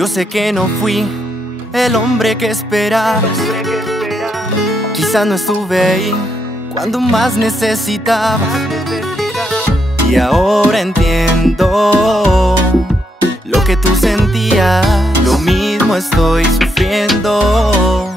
Yo sé que no fui el hombre que esperabas. Quizás no estuve ahí cuando más necesitabas. Y ahora entiendo lo que tú sentías. Lo mismo estoy sufriendo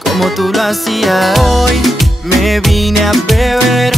como tú lo hacías. Hoy me vine a beber,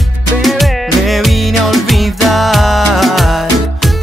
me vine a olvidar.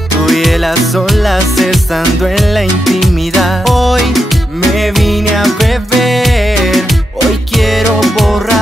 Tú y él a solas estando en la intimidad. Hoy me vine a beber, hoy quiero borrar.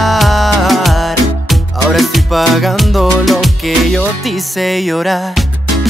Hice llorar.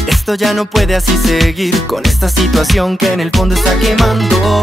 Esto ya no puede así seguir con esta situación que en el fondo está quemando.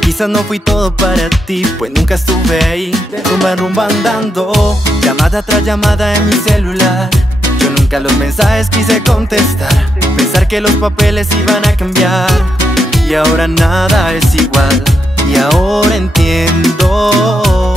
Quizás no fui todo para ti, pues nunca estuve ahí, rumba rumba andando. Llamada tras llamada en mi celular. Yo nunca los mensajes quise contestar. Pensar que los papeles iban a cambiar. Y ahora nada es igual. Y ahora entiendo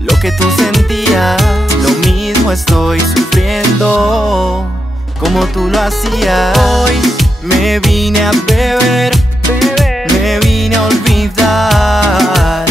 lo que tú sentías. Lo mismo estoy sufriendo como tú lo hacías. Hoy me vine a beber, me vine a olvidar.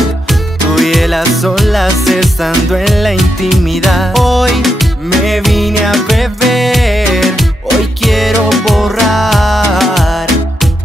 Tú y él a solas estando en la intimidad. Hoy me vine a beber, hoy quiero borrar.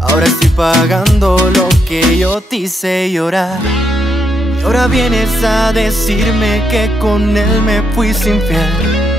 Ahora estoy pagando lo que yo te hice llorar. Y ahora vienes a decirme que con él me fui sin fiel.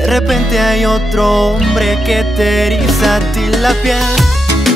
De repente hay otro hombre que te eriza a ti la piel.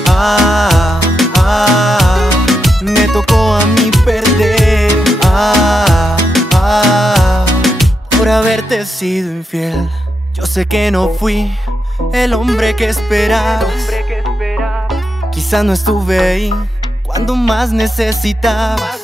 Ah, ah, me tocó a mí perder. Ah, ah, por haberte sido infiel. Yo sé que no fui el hombre que esperabas. Quizás no estuve ahí cuando más necesitabas.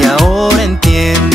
Y ahora entiendo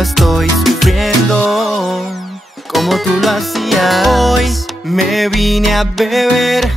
estoy sufriendo como tú lo hacías. Hoy me vine a beber,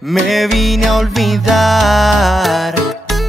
me vine a olvidar.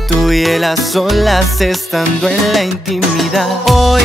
Tú y él a solas estando en la intimidad. Hoy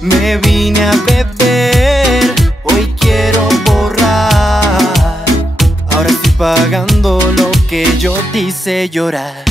me vine a beber, hoy quiero borrar. Ahora estoy pagando lo que yo te hice llorar.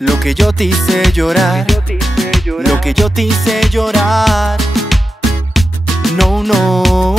Lo que yo te hice llorar. Que yo te hice llorar. No, no.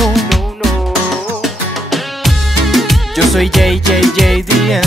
Yo soy JJJDM.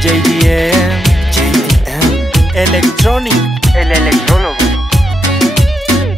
JDM. JDM. Electronic. El electrólogo.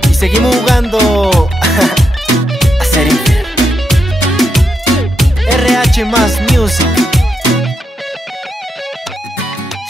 Y seguimos jugando a ser infiel. RH más music.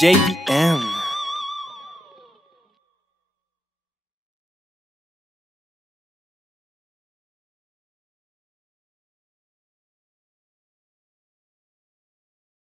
JDM.